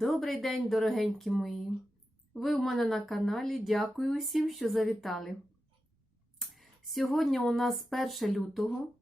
Добрий день, дорогенькі мої! Ви в мене на каналі. Дякую усім, що завітали. Сьогодні у нас 1 лютого.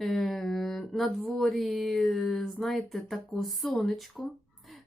Е, На дворі, знаєте, тако сонечко,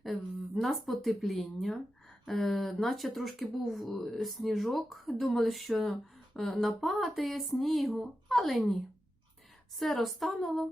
Е, в нас потепління. Е, Наче трошки був сніжок. Думали, що нападає снігу, але ні. Все розтануло.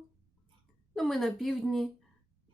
Ну, ми на півдні.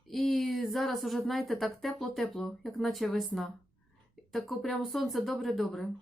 І зараз уже, знаєте, так тепло-тепло, як наче весна. Тако прямо сонце добре-добре.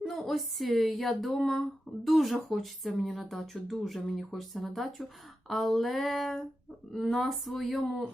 Ну, ось е, я вдома. Дуже хочеться мені на дачу, дуже мені хочеться на дачу. Але на своєму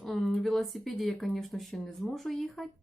велосипеді я, звісно, ще не зможу їхати.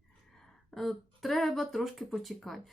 Е, Треба трошки почекати.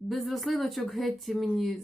Без рослиночок геть мені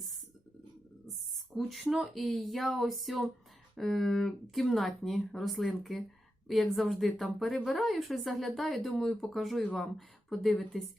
скучно, і я ось о, е, кімнатні рослинки як завжди, там перебираю, щось заглядаю, думаю, покажу і вам подивитись.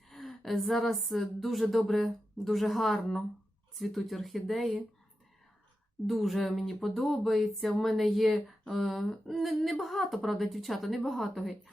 Е, Зараз е, дуже добре, дуже гарно цвітуть орхідеї. Дуже мені подобається. У мене є е, не- небагато, правда, дівчата, небагато геть.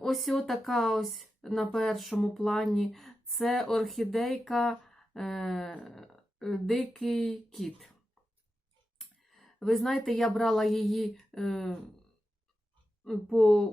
Ось така ось на першому плані. Це орхідейка е, Дикий кіт. Ви знаєте, я брала її. Е, по,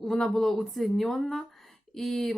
вона була оцінена, і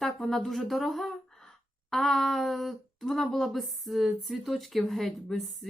так вона дуже дорога, а вона була без е, цвіточків геть, без,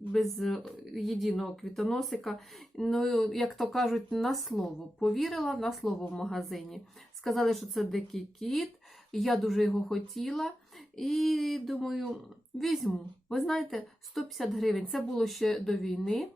без е, єдиного квітоносика. Ну, як то кажуть, на слово. Повірила на слово в магазині. Сказали, що це дикий кіт, я дуже його хотіла. І думаю, візьму. Ви знаєте, 150 гривень. Це було ще до війни.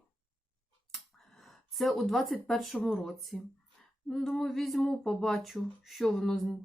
Це у 21-му році. Ну, думаю, візьму, побачу, що воно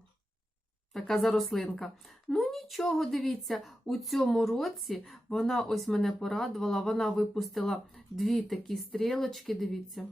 така за рослинка. Ну, нічого, дивіться, у цьому році вона ось мене порадувала. Вона випустила дві такі стрілочки, дивіться.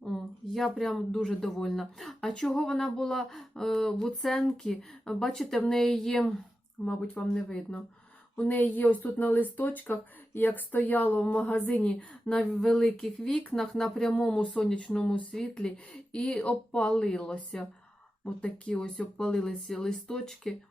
О, я прям дуже довольна. А чого вона була е, в оценці? Бачите, в неї є, мабуть, вам не видно. У неї є ось тут на листочках, як стояло в магазині на великих вікнах на прямому сонячному світлі, і опалилося. Ось такі ось опалилися листочки.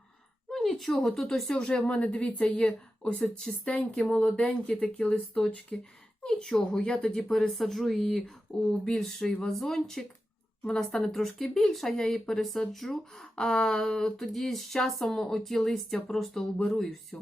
Ну нічого, тут ось вже в мене, дивіться, є ось от чистенькі, молоденькі такі листочки. Нічого, я тоді пересаджу її у більший вазончик. Вона стане трошки більша, я її пересаджу, а тоді з часом оті листя просто уберу і все.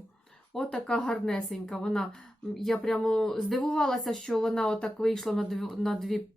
Отака гарнесенька. Вона, я прямо здивувалася, що вона отак вийшла на дві, на дві,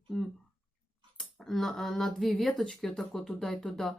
на, на дві віточки, отако туди і туди. Е,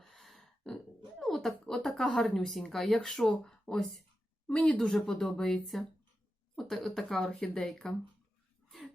Ну, отак, отака гарнюсінька. Якщо ось мені дуже подобається. Ота, отака орхідейка.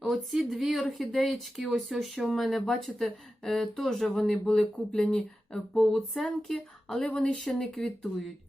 Оці дві орхідеєчки, ось ось що в мене, бачите, е, теж вони були куплені е, по оценки, але вони ще не квітують.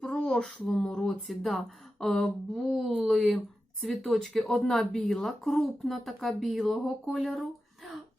Прошлому році, да, е, були цвіточки, одна біла, крупна така білого кольору,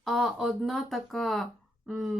а одна така,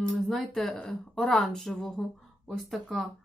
знаєте, оранжевого. Ось така.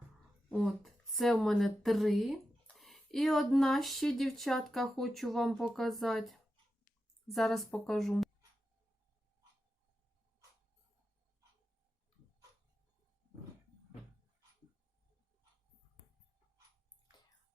От, це в мене три. І одна ще, дівчатка, хочу вам показати. Зараз покажу.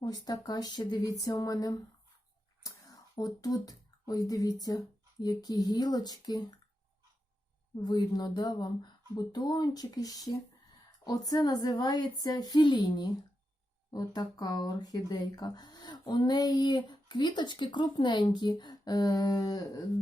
Ось така ще, дивіться, у мене. От тут, ось дивіться, які гілочки. Видно, да, вам? Бутончики ще. Оце називається філіні. Отака орхідейка. У неї квіточки крупненькі, е,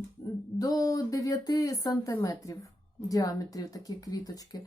до 9 сантиметрів діаметрів такі квіточки.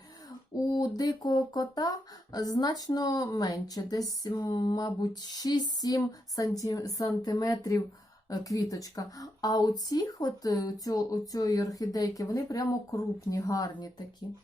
У дикого кота значно менше, десь, мабуть, 6-7 санті- сантиметрів е, квіточка. А у цих, от, е, у цієї орхідейки, вони прямо крупні, гарні такі.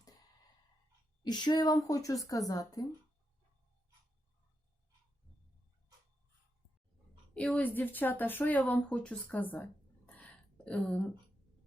І що я вам хочу сказати? І ось, дівчата, що я вам хочу сказати? Е,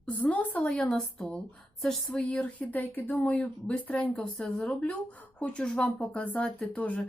Зносила я на стол. Це ж свої орхідейки. Думаю, бистренько все зроблю. Хочу ж вам показати теж, е,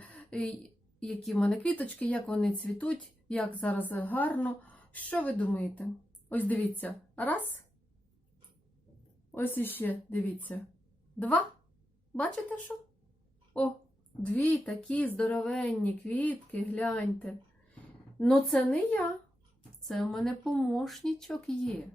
які в мене квіточки, як вони цвітуть, як зараз гарно. Що ви думаєте? Ось дивіться. Раз. Ось іще, дивіться. Два. Бачите що? О, дві такі здоровенні квітки, гляньте. Ну, це не я. Це у мене помощничок є.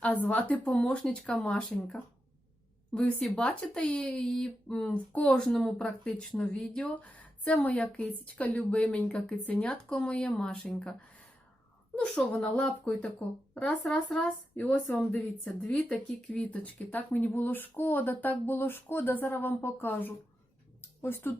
А звати помощничка Машенька. Ви всі бачите її в кожному практично відео. Це моя кисечка, любименька киценятко моє Машенька. Ну що вона, лапкою тако. Раз, раз, раз. І ось вам дивіться, дві такі квіточки. Так мені було шкода, так було шкода. Зараз вам покажу. Ось тут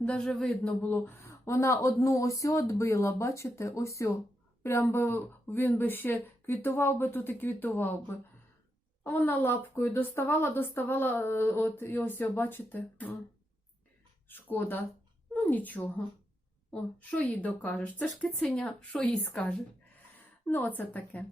навіть видно було. Вона одну ось отбила, бачите? Ось. Прям би він би ще квітував би тут і квітував би. А вона лапкою доставала, доставала, е, от, і ось, бачите? Шкода. Ну нічого. О, що їй докажеш? Це ж киценя, що їй скажеш? Ну, оце таке.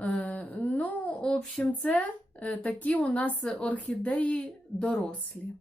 Е, ну, в общем, це е, такі у нас орхідеї дорослі.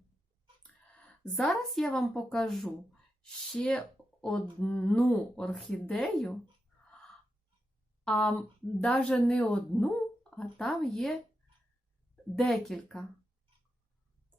Зараз я вам покажу ще одну орхідею, а навіть не одну, а там є декілька.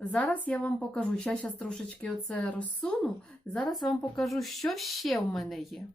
Зараз я вам покажу. Я зараз трошечки оце розсуну. Зараз вам покажу, що ще в мене є.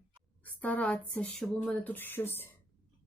Старатися, щоб у мене тут щось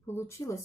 вийшло.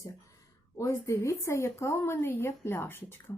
Ось дивіться, яка у мене є пляшечка.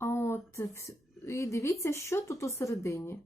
От, і дивіться, що тут у середині.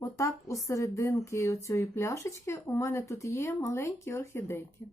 Отак у серединки цієї пляшечки у мене тут є маленькі орхідейки.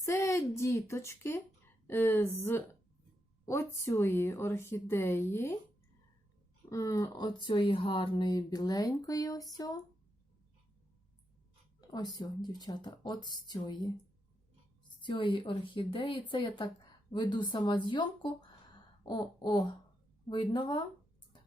Це діточки е, з оцієї орхідеї, оцієї гарної біленької ось. Ось, дівчата, от з цієї. З цієї орхідеї. Це я так веду сама зйомку. О, о, видно вам?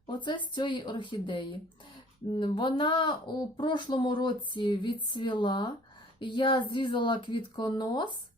Оце з цієї орхідеї. Вона у прошлому році відцвіла. Я зрізала квітконос,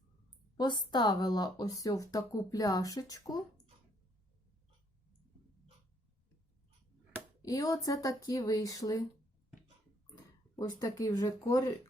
поставила ось в таку пляшечку. І оце такі вийшли. Ось такий вже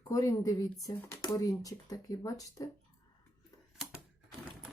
корінь, дивіться, корінчик такий, бачите?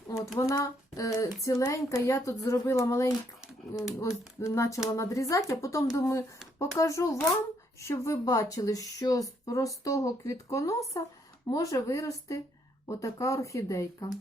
От вона е, ціленька, я тут зробила маленьку, е, ось почала надрізати, а потім думаю, покажу вам, щоб ви бачили, що з простого квітконоса може вирости отака орхідейка.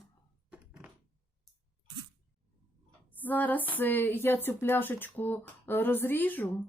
Зараз е, я цю пляшечку е, розріжу,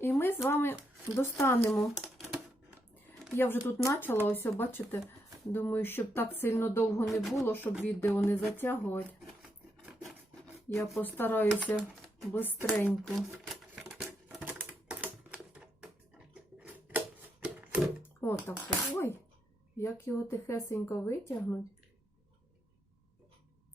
і ми з вами достанемо. Я вже тут почала, ось, бачите, думаю, щоб так сильно довго не було, щоб відео не затягувати. Я постараюся бистренько. Отак. Ой, як його тихесенько витягнуть.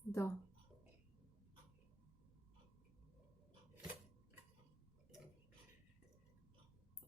Да.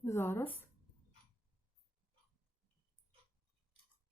Зараз.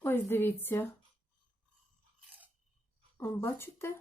Ось дивіться. О, бачите?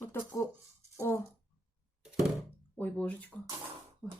Отако. О. Ой, божечко. Ой.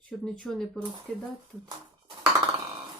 Щоб нічого не порозкидати тут.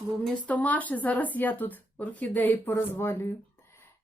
Бо вмісто Маші зараз я тут орхідеї порозвалюю.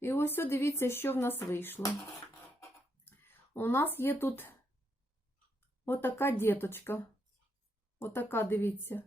І ось дивіться, що в нас вийшло. У нас є тут отака діточка. Отака, дивіться.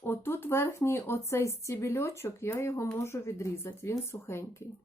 Отут верхній оцей стібельочок, я його можу відрізати, він сухенький.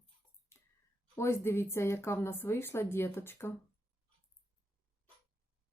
Ось дивіться, яка в нас вийшла діточка.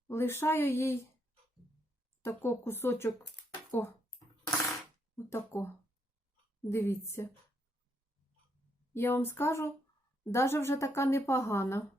Лишаю їй тако кусочок, о, отако. Дивіться. Я вам скажу, даже вже така непогана.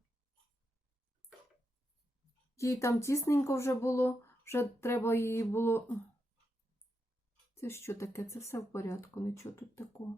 Їй там тісненько вже було, вже треба її було. Це що таке? Це все в порядку, нічого тут такого.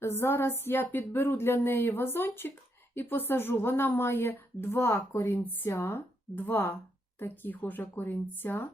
Зараз я підберу для неї вазончик і посажу. Вона має два корінця, два таких уже корінця.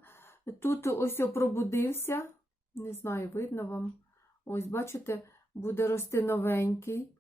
Тут ось пробудився, не знаю, видно вам. Ось, бачите, буде рости новенький.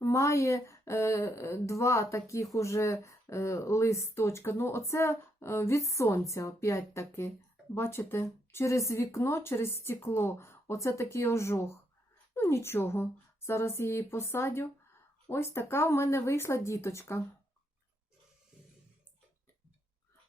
Має е, два таких уже е, листочка. Ну, оце е, від сонця, опять таки. Бачите, через вікно, через стекло. Оце такий ожог. Ну, нічого. Зараз її посадю. Ось така в мене вийшла діточка.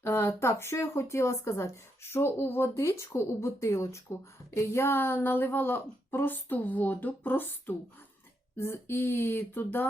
Е, Так, що я хотіла сказати? Що у водичку, у бутилочку я наливала просту воду, просту, і туди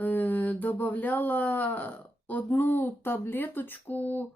е, додавала одну таблеточку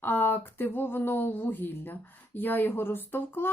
активованого вугілля. Я його розтовкла,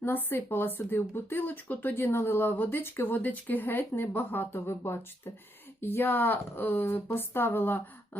насипала сюди в бутилочку, тоді налила водички, водички геть небагато, ви бачите. Я е, поставила е,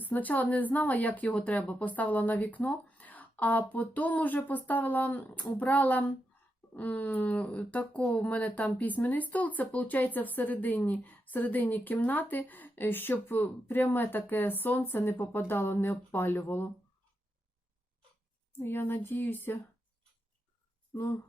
спочатку не знала, як його треба, поставила на вікно, а потім уже поставила, убрала тако, у мене там письменний стол, це виходить всередині, всередині кімнати, е, щоб пряме таке сонце не попадало, не обпалювало. Я надіюся, ну,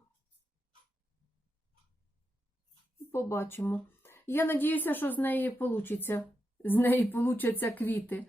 побачимо. Я надіюся, що з неї получиться, з неї получаться квіти.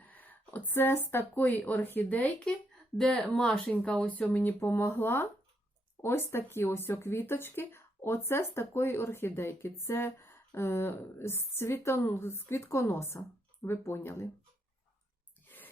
Оце з такої орхідейки, де Машенька ось мені помогла. Ось такі ось квіточки. Оце з такої орхідейки. Це е, з, цвітон, з квітконоса. Ви поняли.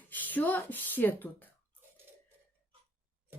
Що ще тут?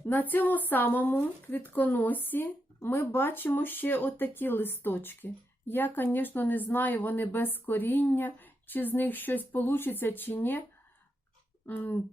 На цьому самому квітконосі ми бачимо ще отакі листочки. Я, звісно, не знаю, вони без коріння, чи з них щось вийде, чи ні.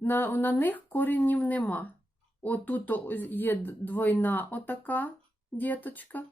На, на них корінів нема. Отут є двойна отака діточка.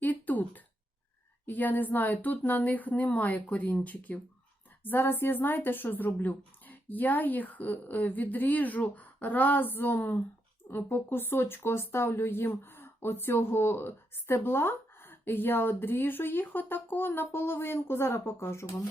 І тут, я не знаю, тут на них немає корінчиків. Зараз я знаєте, що зроблю? Я їх е, е, відріжу разом по кусочку, оставлю їм оцього стебла. Я одріжу їх отако на половинку. Зараз покажу вам.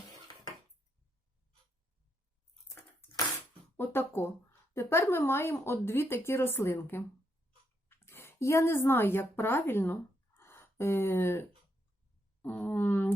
Отако. Тепер ми маємо от дві такі рослинки. Я не знаю, як правильно. Е,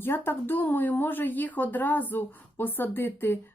Я так думаю, може їх одразу посадити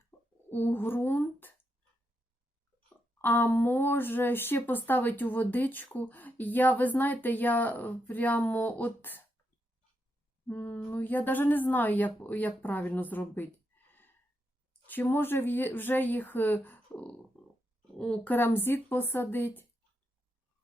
у ґрунт, а може ще поставити у водичку. Я, ви знаєте, я прямо от. Ну, я навіть не знаю, як, як правильно зробити. Чи може вже їх у керамзит посадити?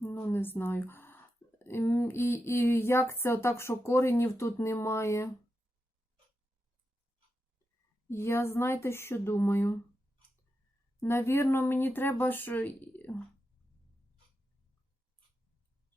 Ну, не знаю. І, і як це отак, що коренів тут немає? Я знаєте, що думаю? Навірно, мені треба ж. е,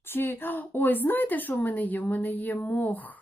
Чи. Ой, знаєте, що в мене є? В мене є мох.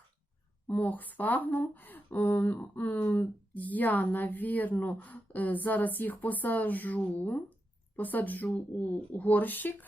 Мох з фагном. Ем, Я, навірно, е, зараз їх посаджу. Посаджу у горщик.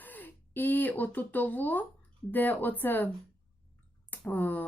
І отутово, де оце е,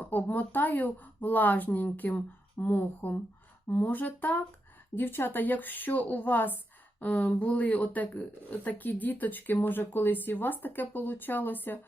обмотаю влажненьким мохом. Може так? Дівчата, якщо у вас е, були отак, такі діточки, може колись і у вас таке получалося,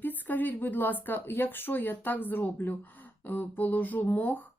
підскажіть, будь ласка, якщо я так зроблю, положу мох,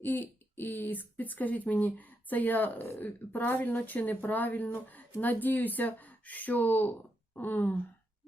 і, і підскажіть мені, це я е, правильно чи неправильно. Надіюся, що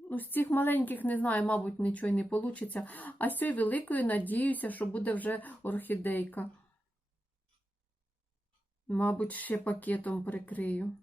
ну, з цих маленьких не знаю, мабуть, нічого не вийде. А з цієї великої надіюся, що буде вже орхідейка. Мабуть, ще пакетом прикрию.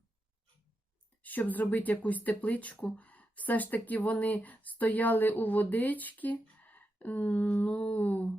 Щоб зробити якусь тепличку. Все ж таки вони стояли у водички. Ну,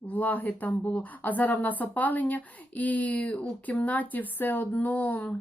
влаги там було. А зараз в нас опалення, і у кімнаті все одно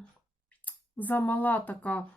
замала така.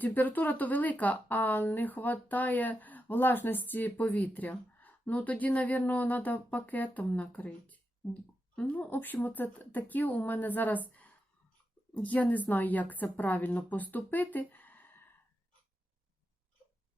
Температура то велика, а не вистачає влажності повітря. Ну, тоді, мабуть, треба пакетом накрити. Ну, в общем, це такі у мене зараз. Я не знаю, як це правильно поступити.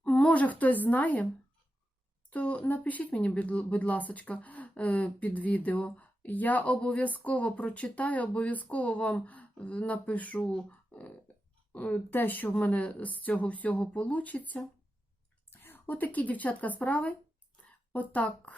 Може, хтось знає, то напишіть мені, будь- ласка, під відео. Я обов'язково прочитаю, обов'язково вам е, напишу е, е, те, що в мене з цього всього вийде. Отакі, дівчатка, справи. Отак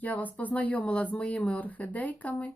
я вас познайомила з моїми орхідейками.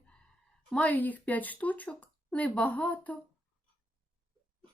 Маю їх 5 штучок, небагато.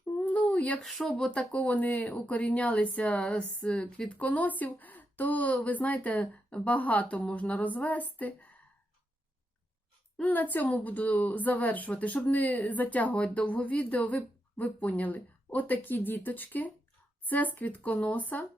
Ну, якщо б такого не укорінялися з квітконосів, то, ви знаєте, багато можна розвести. Ну, на цьому буду завершувати, щоб не затягувати довго відео, ви, ви поняли. Отакі діточки, це з квітконоса.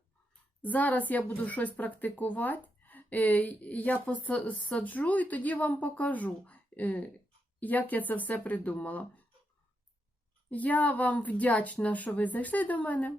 Зараз я буду щось практикувати. Е, Я посаджу і тоді вам покажу, е, як я це все придумала. Я вам вдячна, що ви зайшли до мене,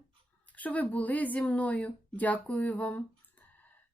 що ви були зі мною. Дякую вам.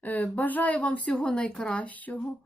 Е, Бажаю вам всього найкращого.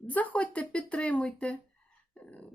Заходьте, підтримуйте. Е,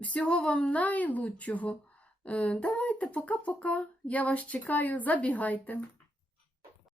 Всього вам найлучшого. Е, Давайте, пока-пока. Я вас чекаю. Забігайте.